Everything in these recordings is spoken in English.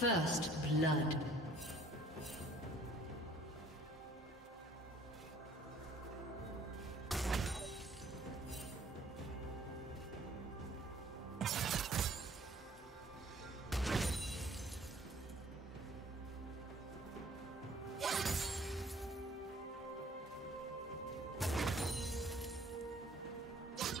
First blood.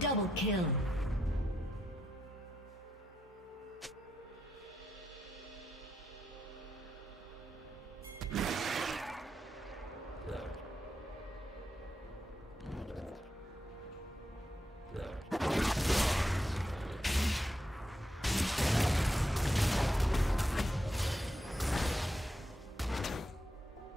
Double kill.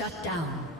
Shut